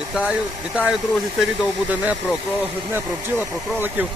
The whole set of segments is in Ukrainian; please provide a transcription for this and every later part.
Вітаю, вітаю, друзі! Це відео буде не про, не про бджіла, про кроликів.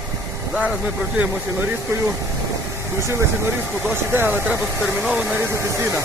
Зараз ми працюємо сінорізкою. Душили сінорізку, дощ іде, але треба терміново нарізати сіна.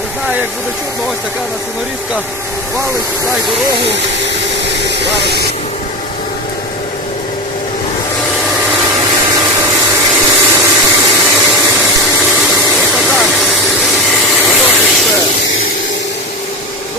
Не знаю, як буде чутно, ось така на сінорізка. Валить, дай дорогу. Зараз. Ось така. Виносить все.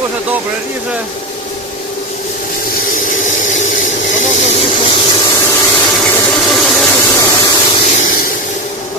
Дуже добре ріже. Шановно зручно.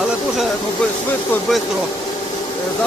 Але дуже ну, би- швидко і швидко. Е,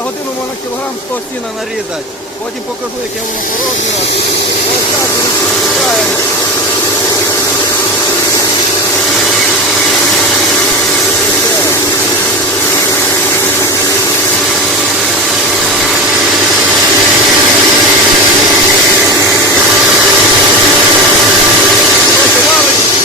Можна кілограм 100 сіна нарізати. Потім покажу, яке воно по розмірах. Ось так.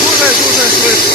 Дуже-дуже швидко.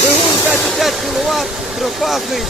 Двигун 5,5 кВт, трьохфазний.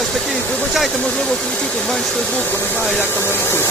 Ось такий, вибачайте, можливо, включити, зменшити звук, бо не знаю, як там воно тут.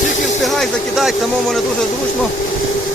Тільки встигай закидати, самому мене дуже зручно.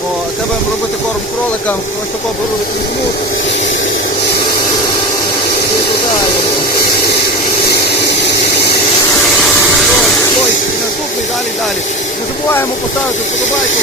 О, це будемо робити корм кроликам. Ось тако беру візьму. І туди його. Ось, ось, і наступний, далі, далі. Не забуваємо поставити вподобайку.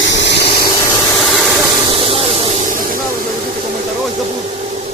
На каналі залишити коментар. Ось забув.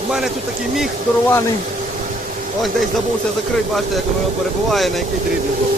У мене тут такий міг здорований. Ось десь забувся закрити, бачите, як воно перебуває, на який дріб'язок.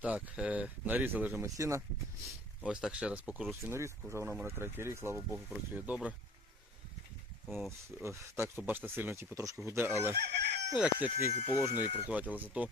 Так, е, нарізали вже ми сіна. Ось так ще раз покажу сінорізку, вже вона в мене третій рік, слава Богу, працює добре. О, с- е, так, то бачите, сильно типу, трошки гуде, але ну, як, і положено їй працювати, але зато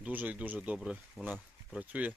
дуже і дуже добре вона працює.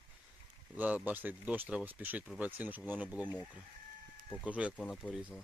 За, бачите, дощ, треба спішити прибрати сіно, щоб воно не було мокре. Покажу, як вона порізала.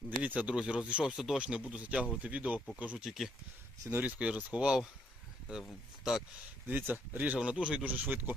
Дивіться, друзі, розійшовся дощ, не буду затягувати відео, покажу тільки сінорізку я вже сховав. Е, Так, дивіться, ріже вона дуже і дуже швидко.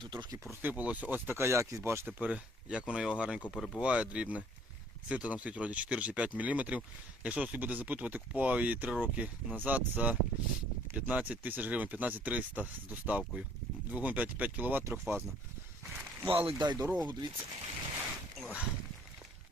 Тут трошки просипалося. Ось така якість, бачите, як вона його гарненько перебуває, дрібне. Сито там стоїть вроді 4 чи 5 мм. Якщо хтось буде запитувати, купував її 3 роки назад за 15 тисяч гривень, 15 300 з доставкою. Двигун 5,5 кВт трьохфазна. Валить, дай дорогу, дивіться.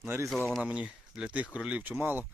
Нарізала вона мені для тих кролів чимало,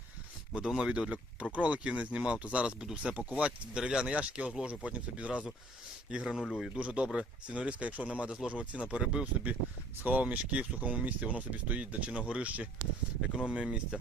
бо давно відео для, про кроликів не знімав, то зараз буду все пакувати. Дерев'яні ящики його зложу, потім собі зразу і гранулюю. Дуже добре сінорізка, якщо нема де зложувати ціна, перебив собі, сховав мішки в сухому місці, воно собі стоїть, де чи на горищі, економія місця.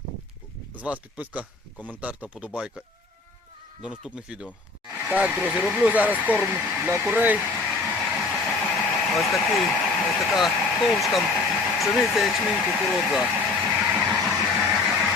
З вас підписка, коментар та подобайка. До наступних відео. Так, друзі, роблю зараз корм для курей. Ось такий, ось така ковш там, пшениця, ячмінь, кукурудза.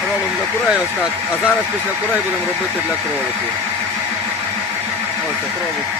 Робимо для курей ось так. А зараз після курей будемо робити для кроликів. Ось так робить.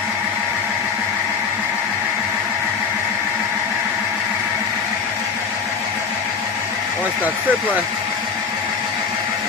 Ось так сипле.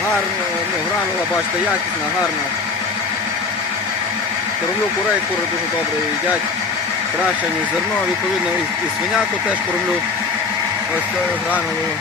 Гарно, ну, гранула, бачите, якісна, гарна. Кормлю курей, кури дуже добре їдять. Краще, ніж зерно, відповідно і, і свиняку теж кормлю ось цією гранулою.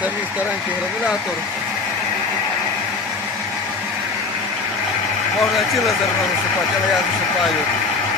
Це мій старенький гранулятор. Можна ціле зерно засипати, але я засипаю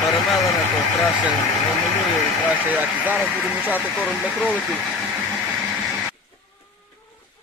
перемелене, то краще гранулюю краще якість. Зараз буду мішати корм для кроликів.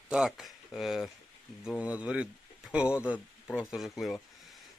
Так, е, на дворі погода просто жахлива.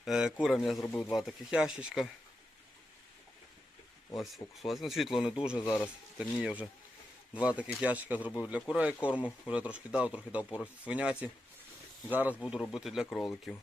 Е, курам я зробив два таких ящичка. Ось фокусувалося. Ну, світло не дуже зараз, темніє вже. Два таких ящика зробив для курей корму, вже трошки дав, трохи дав по свиняці. Зараз буду робити для кроликів.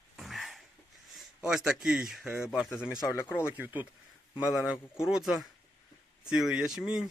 Ось такий, е, бачите, замішав для кроликів. Тут мелена кукурудза, цілий ячмінь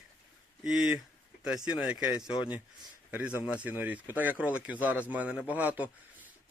і те сіно, яке я сьогодні різав на сінорізку. Так як кроликів зараз в мене небагато,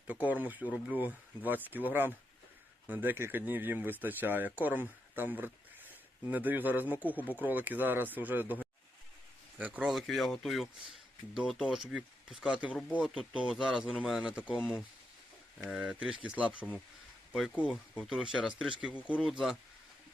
то корму роблю 20 кг. На декілька днів їм вистачає. Корм там не даю зараз макуху, бо кролики зараз вже до кроликів я готую до того, щоб їх пускати в роботу, то зараз вони у мене на такому е, трішки слабшому пайку. Повторю ще раз, трішки кукурудза,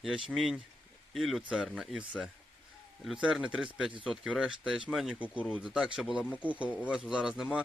ячмінь і люцерна, і все. Люцерни 35%, решта ячмень і кукурудзи. Так, ще була макуха, овесу зараз нема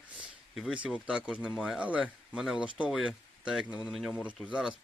і висівок також немає. Але мене влаштовує, так як вони на ньому ростуть. Зараз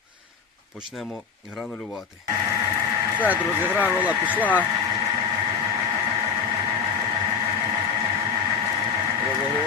почнемо гранулювати. Друзі, гранула пішла.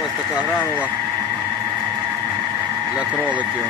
Ось така гранула для кроликів.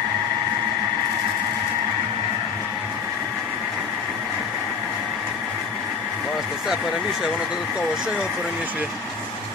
Бачите, все перемішує, воно додатково ще його перемішує.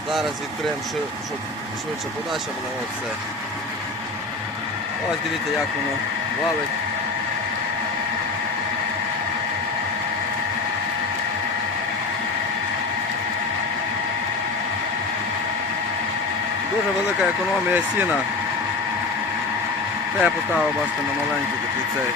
Зараз відкриємо, щоб швидше подача була. Ось. Ось дивіться, як воно валить. Дуже велика економія сіна. Це я поставив, бачите, на маленький такий цей.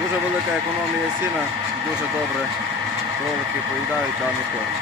Дуже велика економія сіна, дуже добре кролики поїдають даний корм.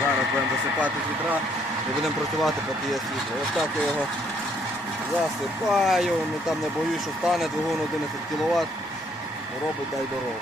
Зараз будемо засипати з вітра і будемо працювати, поки є світло. Ось так я його засипаю, ну там не боюсь, що стане двигун 11 кВт, робить дай дорогу.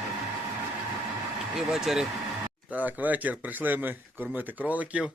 І ввечері. Так, вечір прийшли ми кормити кроликів.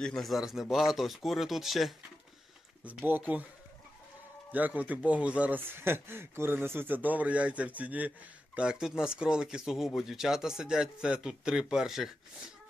Їх нас зараз небагато, ось кури тут ще збоку. Дякувати Богу, зараз кури несуться добре, яйця в ціні. Так, тут у нас кролики сугубо дівчата сидять. Це тут три перших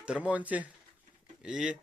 в термонці і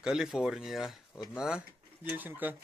Каліфорнія. Одна дівчинка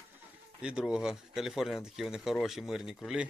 і друга. Каліфорнія такі вони хороші, мирні кролі.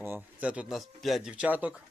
О, це тут у нас 5 дівчаток.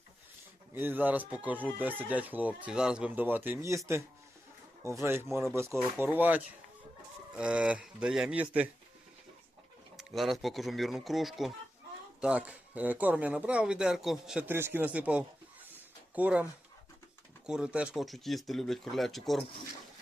І зараз покажу, де сидять хлопці. Зараз будемо давати їм їсти. Вже їх можна буде скоро парувати. Е, даємо їсти. Зараз покажу мірну кружку. Так, е, корм я набрав відерку, ще трішки насипав курам. Кури теж хочуть їсти, люблять кролячий корм.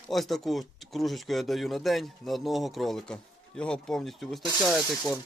Ось таку кружечку я даю на день на одного кролика. Його повністю вистачає цей корм.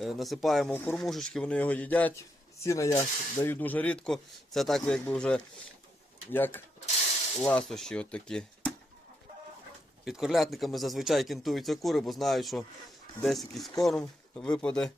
Е, Насипаємо в кормушечки, вони його їдять. Сіна я даю дуже рідко. Це так якби вже як ласощі от такі. Під корлятниками зазвичай кінтуються кури, бо знають, що десь якийсь корм випаде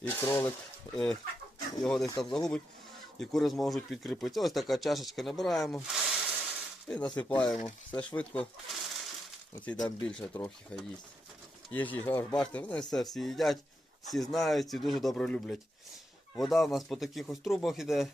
і кролик е, його десь там загубить, і кури зможуть підкріпитися. Ось така чашечка набираємо і насипаємо. Все швидко. Оці дам більше трохи, хай їсть. Їжі, аж бачите, вони все всі їдять, всі знають, всі дуже добре люблять. Вода у нас по таких ось трубах іде.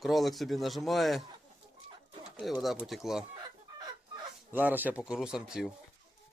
Кролик собі нажимає і вода потекла. Зараз я покажу самців.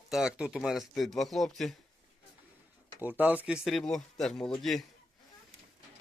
Так, тут у мене стоїть два хлопці. Полтавське срібло, теж молоді.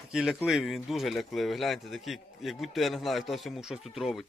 Такі лякливі, він дуже лякливий. Гляньте, такі, як будь-то я не знаю, хтось йому щось тут робить.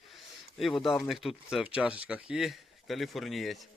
І вода в них тут це в чашечках. І каліфорнієць.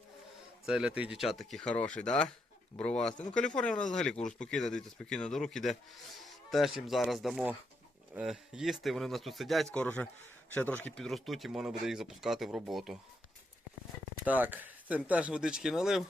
Це для тих дівчат такий хороший, да? Бровастий. Ну, Каліфорнія вона взагалі куру спокійно, дивіться, спокійно до рук іде. Теж їм зараз дамо е, їсти. Вони у нас тут сидять, скоро вже ще трошки підростуть і можна буде їх запускати в роботу. Так, цим теж водички налив.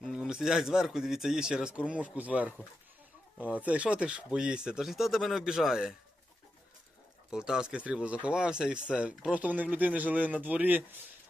Вони сидять зверху, дивіться, їсть через кормушку зверху. О, це що ти ж боїшся? Тож ніхто тебе не обіжає. Полтавське срібло заховався і все. Просто вони в людини жили на дворі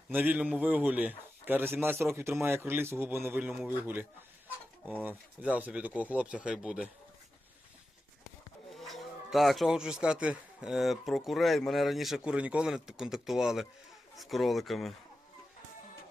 на вільному вигулі. Каже, 17 років тримає кролі сугубо на вільному вигулі. О, взяв собі такого хлопця, хай буде. Так, що хочу сказати е, про курей. Мене раніше кури ніколи не контактували з кроликами.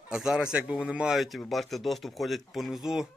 А зараз, якби вони мають, ви бачите, доступ ходять понизу.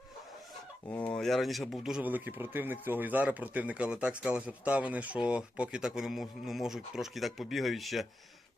О, я раніше був дуже великий противник цього і зараз противник, але так склалися обставини, що поки так вони ну, можуть трошки так побігають ще.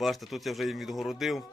Бачите, тут я вже їм відгородив.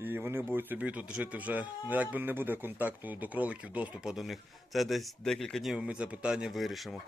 І вони будуть собі тут жити вже. Ну якби не буде контакту до кроликів, доступу до них. Це десь декілька днів ми це питання вирішимо.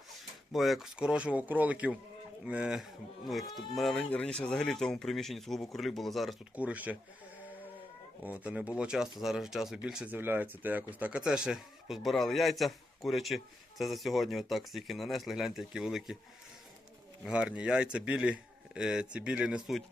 Бо як скорочував кроликів, е, ну, як, раніше взагалі в цьому приміщенні сугубо кролі було, зараз тут кури ще. О, та не було часу, зараз часу більше з'являється, та якось так. А це ще позбирали яйця курячі. Це за сьогодні отак стільки нанесли. Гляньте, які великі гарні яйця. Білі. Е, ці білі несуть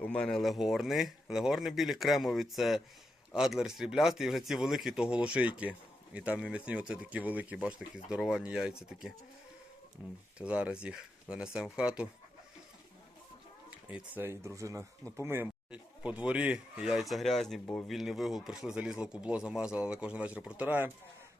у мене легорни. Легорни білі, кремові це адлер сріблястий, і вже ці великі то голошийки. І там і м'ясні оце такі великі, бачите, такі здоровані яйця такі. То зараз їх занесемо в хату. І це, і дружина. Ну, помиємо. По дворі яйця грязні, бо вільний вигул прийшли, залізло кубло, замазали, але кожен вечір протираємо.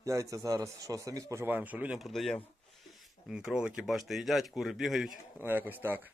Яйця зараз, що самі споживаємо, що людям продаємо. Кролики, бачите, їдять, кури бігають, ну якось так.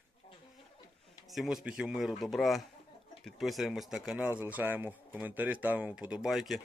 Всім успіхів, миру, добра. Підписуємось на канал, залишаємо коментарі, ставимо подобайки.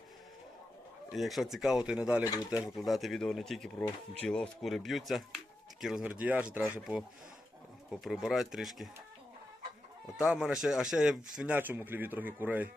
І якщо цікаво, то і надалі буду теж викладати відео не тільки про бджіл, ось кури б'ються, такі розгардіяжі, треба по, поприбирати трішки. Отам в мене ще, а ще є в свинячому хліві трохи курей.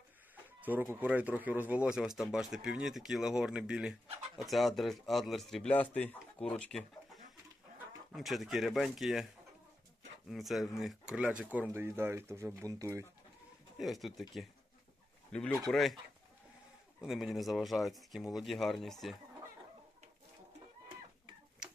Цього року курей трохи розвелося, ось там бачите півні такі лагорні білі. Оце адлер, адлер сріблястий, курочки. Ну, ще такі рябенькі є. Ну, Це в них кролячий корм доїдають, то вже бунтують. І ось тут такі. Люблю курей. Вони мені не заважають, такі молоді, гарні всі.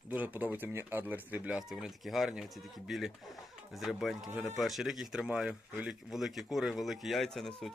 Дуже подобається мені адлер сріблястий. Вони такі гарні, оці такі білі з рябенькі. Вже не перший рік їх тримаю. Великі кури, великі яйця несуть.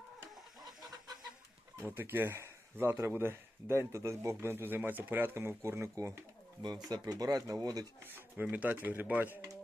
Ось таке. Завтра буде день, то дасть Бог будемо тут займатися порядками в курнику. Будемо все прибирати, наводити, вимітати, вигрібати.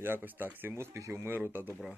Якось так. Всім успіхів, миру та добра.